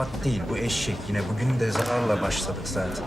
At değil, bu eşek. Yine bugün de zararla başladık zaten.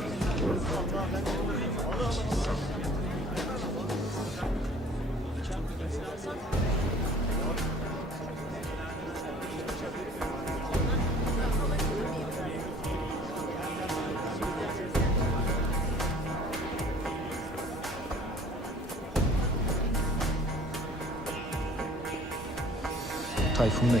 Tayfun Bey,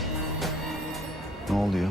Ne oluyor?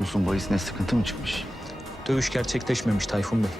Musun bahisine sıkıntı mı çıkmış? dövüş gerçekleşmemiş Tayfun Bey.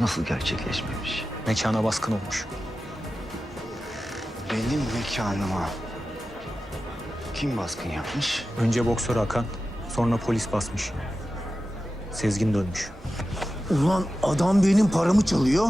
Nasıl gerçekleşmemiş? Mekana baskın olmuş. Benim mekanıma kim baskın yapmış? Önce boksör Hakan, sonra polis basmış. Sezgin dönmüş. Ulan adam benim paramı çalıyor.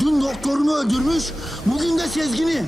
Dün doktorumu öldürmüş. Bugün de Sezgin'i.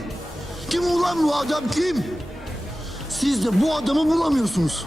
Kim ulan bu adam kim? Siz de bu adamı bulamıyorsunuz.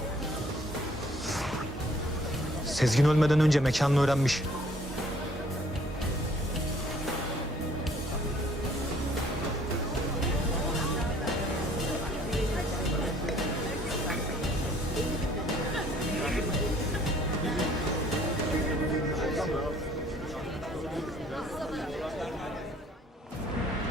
Sezgin ölmeden önce mekanını öğrenmiş.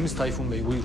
Temiz Tayfun Bey, buyur.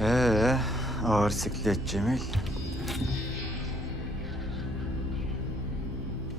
Ee, ağır siklet Cemil.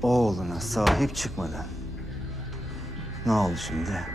Oğluna sahip çıkmadın. Ne oldu şimdi?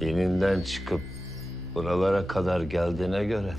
Yeninden çıkıp buralara kadar geldiğine göre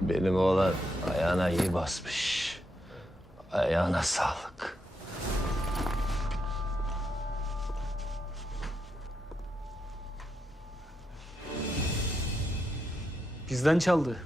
benim oğlan ayağına iyi basmış. Ayağına sağlık. Bizden çaldı.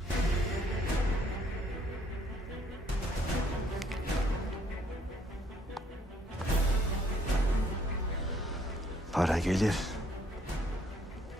Para gelir.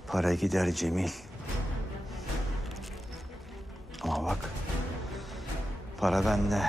Para gider Cemil. Bak. Para bende.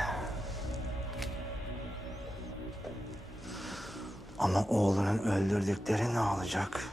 Ama oğlunun öldürdükleri ne olacak?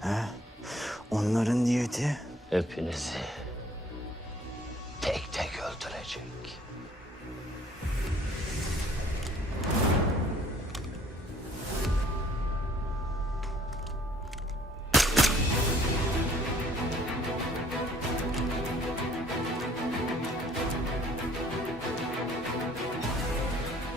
He? Onların diyeti Hepinizi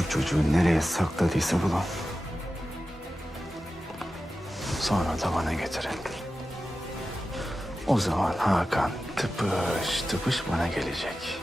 küçük çocuğu nereye sakladıysa bulun. Sonra da bana getirin. O zaman Hakan tıpış tıpış bana gelecek.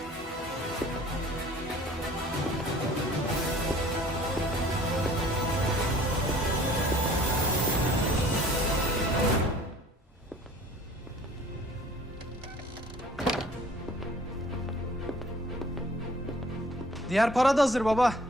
Diğer para da hazır baba.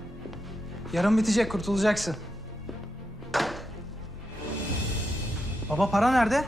Yarın bitecek, kurtulacaksın. Baba para nerede?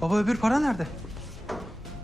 Baba öbür para nerede?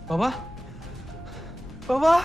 Baba? Baba?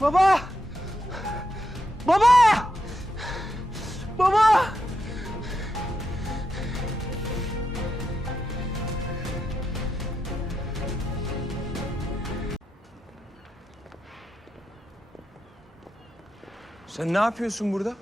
Baba? Baba! Baba! Sen ne yapıyorsun burada?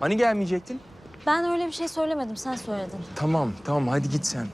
Hani gelmeyecektin? Ben öyle bir şey söylemedim, sen söyledin. Tamam, tamam hadi git sen.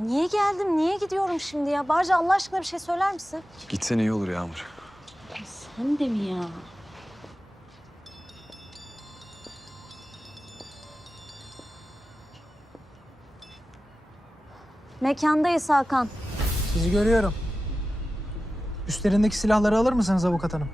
Niye geldim, niye gidiyorum şimdi ya? Barca Allah aşkına bir şey söyler misin? Gitsen iyi olur Yağmur. Sen de mi ya? Mekandayız Hakan. Sizi görüyorum. Üstlerindeki silahları alır mısınız avukat hanım?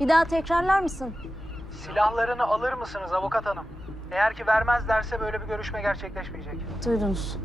Bir daha tekrarlar mısın? Silahlarını alır mısınız avukat hanım? Eğer ki vermezlerse böyle bir görüşme gerçekleşmeyecek. Duydunuz.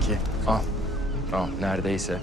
Ki al. Al neredeyse.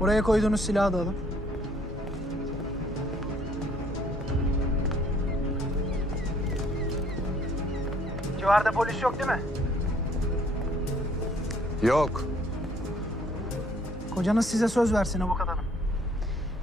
Buraya koyduğunuz silahı da alın. Civarda polis yok değil mi? Yok. Kocanız size söz versin avukat hanım.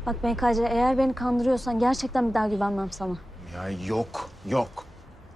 Bak MKC eğer beni kandırıyorsan gerçekten bir daha güvenmem sana. Ya yok, yok.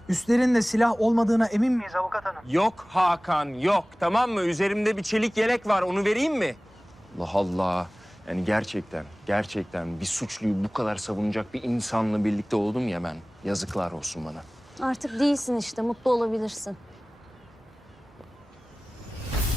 Üstlerinde silah olmadığına emin miyiz avukat hanım? Yok Hakan, yok. Tamam mı? Üzerimde bir çelik yelek var. Onu vereyim mi? Allah Allah. Yani gerçekten, gerçekten bir suçluyu bu kadar savunacak bir insanla birlikte oldum ya ben. Yazıklar olsun bana. Artık değilsin işte, mutlu olabilirsin.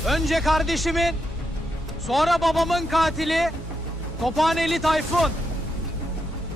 Önce kardeşimin, sonra babamın katili Tophaneli Tayfun.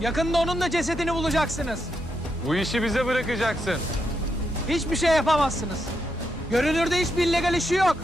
Yakında onun da cesedini bulacaksınız. Bu işi bize bırakacaksın. Hiçbir şey yapamazsınız. Görünürde hiçbir illegal işi yok.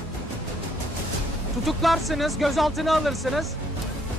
Tutuklarsınız, gözaltına alırsınız.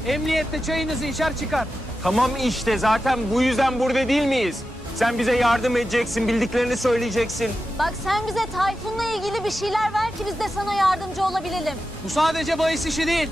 Emniyette çayınızı içer çıkar. Tamam işte zaten bu yüzden burada değil miyiz? Sen bize yardım edeceksin, bildiklerini söyleyeceksin. Bak sen bize Tayfun'la ilgili bir şeyler ver ki biz de sana yardımcı olabilelim. Bu sadece bahis işi değil.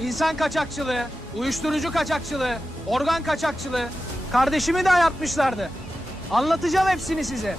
İnsan kaçakçılığı, uyuşturucu kaçakçılığı, organ kaçakçılığı. Kardeşimi de ayartmışlardı. Anlatacağım hepsini size.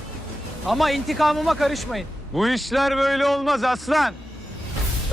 Ama intikamıma karışmayın. Bu işler böyle olmaz aslan.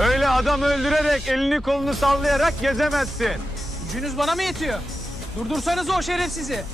Öyle adam öldürerek, elini kolunu sallayarak gezemezsin. Gücünüz bana mı yetiyor? Durdursanız o şerefsizi.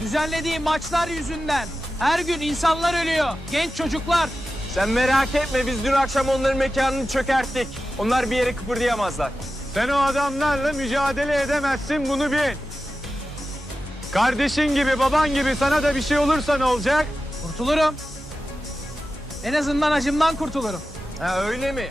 Düzenlediği maçlar yüzünden her gün insanlar ölüyor. Genç çocuklar. Sen merak etme biz dün akşam onların mekanını çökerttik. Onlar bir yere kıpırdayamazlar. Sen o adamlarla mücadele edemezsin bunu bil. Kardeşin gibi, baban gibi sana da bir şey olursa ne olacak? Kurtulurum. En azından acımdan kurtulurum. Ha öyle mi?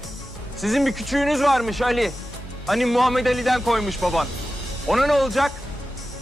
Sizin bir küçüğünüz varmış Ali. Hani Muhammed Ali'den koymuş baban. Ona ne olacak?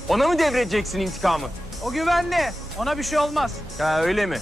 Ona mı devredeceksin intikamı? O güvenli. Ona bir şey olmaz. Ha öyle mi?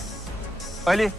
Ali,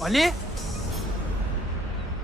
Ali,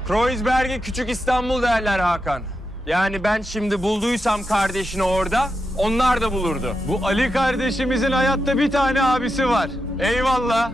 Kreuzberg'e küçük İstanbul derler Hakan. Yani ben şimdi bulduysam kardeşini orada, onlar da bulurdu. Bu Ali kardeşimizin hayatta bir tane abisi var. Eyvallah.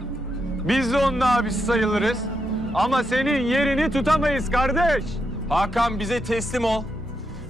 Biz de onun abisi sayılırız. Ama senin yerini tutamayız kardeş. Hakan bize teslim ol.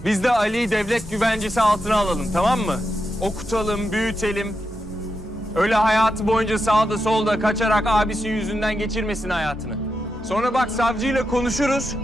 Biz de Ali'yi devlet güvencesi altına alalım tamam mı? Okutalım, büyütelim. Öyle hayatı boyunca sağda solda kaçarak abisi yüzünden geçirmesin hayatını. Sonra bak savcıyla konuşuruz.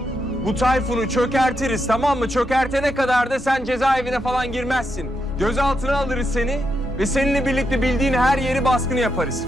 Bu Tayfun'u çökertiriz tamam mı? Çökertene kadar da sen cezaevine falan girmezsin. Gözaltına alırız seni ve seninle birlikte bildiğin her yeri baskını yaparız.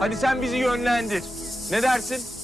Hadi sen bizi yönlendir. Ne dersin?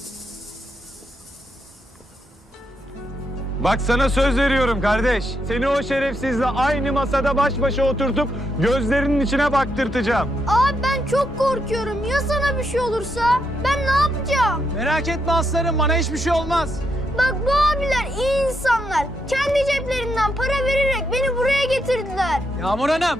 Bak sana söz veriyorum kardeş. Seni o şerefsizle aynı masada baş başa oturtup gözlerinin içine baktırtacağım. Abi ben çok korkuyorum. Ya sana bir şey olursa? Ben ne yapacağım? merak etme aslanım. Bana hiçbir şey olmaz. Bak bu abiler iyi insanlar. Kendi ceplerinden para vererek beni buraya getirdiler. Yağmur Hanım,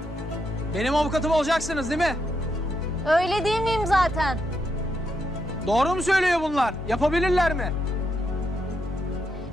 benim avukatım olacaksınız değil mi? Öyle değil miyim zaten? Doğru mu söylüyor bunlar? Yapabilirler mi?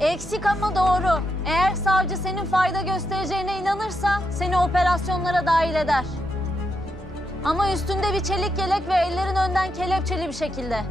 Eksik ama doğru. Eğer savcı senin fayda göstereceğine inanırsa seni operasyonlara dahil eder. Ama üstünde bir çelik yelek ve ellerin önden kelepçeli bir şekilde.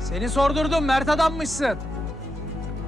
Seni sordurdum, mert adammışsın.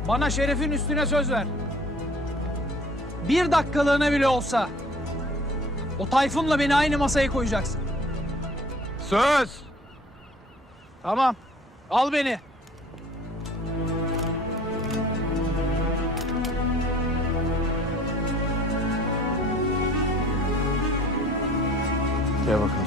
Bana şerefin üstüne söz ver. Bir dakikalığına bile olsa o Tayfun'la beni aynı masaya koyacaksın. Söz. Tamam, al beni. Gel bakalım.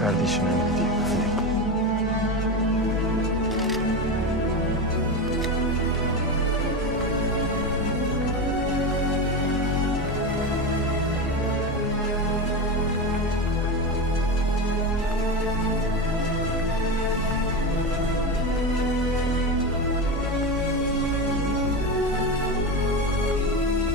Kardeşine ne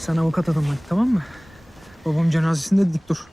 Sen avukat adam tamam mı? Babam cenazesinde dik dur.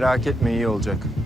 Merak etme iyi olacak.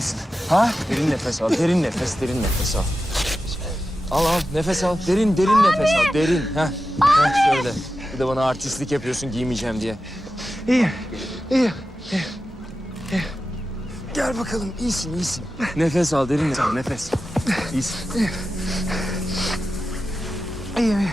Misin? Ha? Derin nefes al, derin nefes, derin nefes al. Al al, nefes al. Derin, derin nefes al, derin. Heh. Heh, şöyle. Bir de bana artistlik yapıyorsun giymeyeceğim diye. İyi, iyi, iyi. iyi. Gel bakalım, iyisin, iyisin. Nefes al, derin nefes nefes. İyisin. İyi, iyi.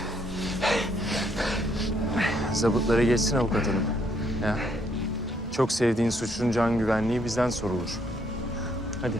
Zabıtlara geçsin avukat hanım. Ya. Çok sevdiğin suçlunun can güvenliği bizden sorulur. Hadi.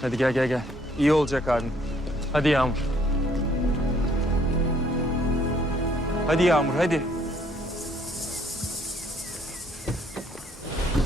Hadi gel gel gel. İyi olacak abim. Hadi Yağmur. Hadi Yağmur hadi.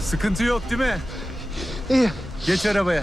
Sıkıntı yok değil mi? İyi. Geç arabaya.